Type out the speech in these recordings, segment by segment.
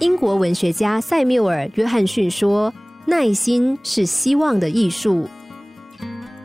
英国文学家塞缪尔·约翰逊说：“耐心是希望的艺术。”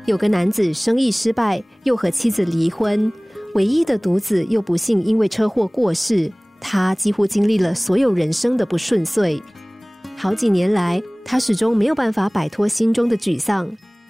有个男子生意失败，又和妻子离婚，唯一的独子又不幸因为车祸过世，他几乎经历了所有人生的不顺遂。好几年来，他始终没有办法摆脱心中的沮丧，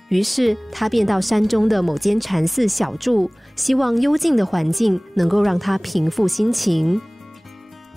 于是他便到山中的某间禅寺小住，希望幽静的环境能够让他平复心情。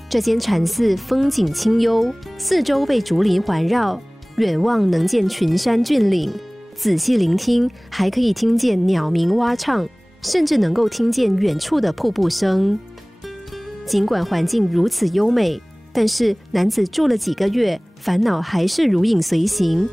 这间禅寺风景清幽，四周被竹林环绕，远望能见群山峻岭。仔细聆听，还可以听见鸟鸣蛙唱，甚至能够听见远处的瀑布声。尽管环境如此优美，但是男子住了几个月，烦恼还是如影随形。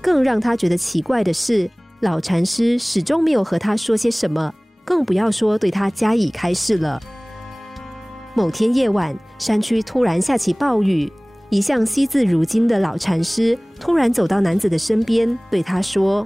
更让他觉得奇怪的是，老禅师始终没有和他说些什么，更不要说对他加以开示了。某天夜晚，山区突然下起暴雨。一向惜字如金的老禅师突然走到男子的身边，对他说：“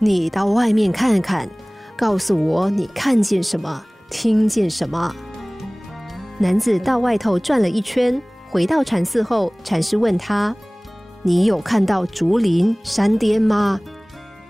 你到外面看看，告诉我你看见什么，听见什么。”男子到外头转了一圈，回到禅寺后，禅师问他：“你有看到竹林山巅吗？”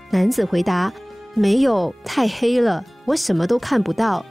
男子回答：“没有，太黑了，我什么都看不到。”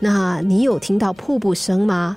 那你有听到瀑布声吗？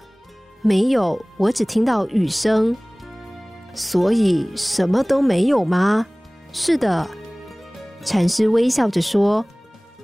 没有，我只听到雨声，所以什么都没有吗？是的，禅师微笑着说：“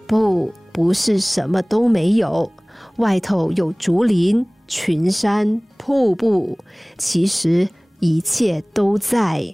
不，不是什么都没有，外头有竹林、群山、瀑布，其实一切都在。”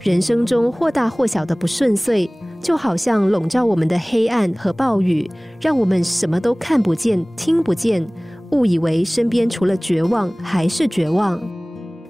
人生中或大或小的不顺遂。就好像笼罩我们的黑暗和暴雨，让我们什么都看不见、听不见，误以为身边除了绝望还是绝望。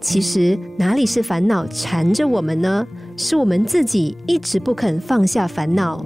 其实哪里是烦恼缠着我们呢？是我们自己一直不肯放下烦恼。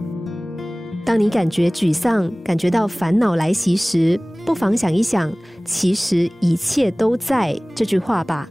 当你感觉沮丧、感觉到烦恼来袭时，不妨想一想“其实一切都在”这句话吧。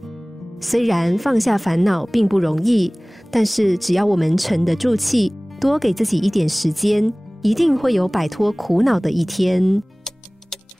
虽然放下烦恼并不容易，但是只要我们沉得住气。多给自己一点时间，一定会有摆脱苦恼的一天。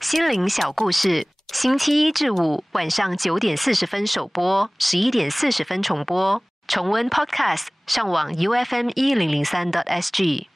心灵小故事，星期一至五晚上九点四十分首播，十一点四十分重播。重温 Podcast，上网 U F M 一零零三 t S G。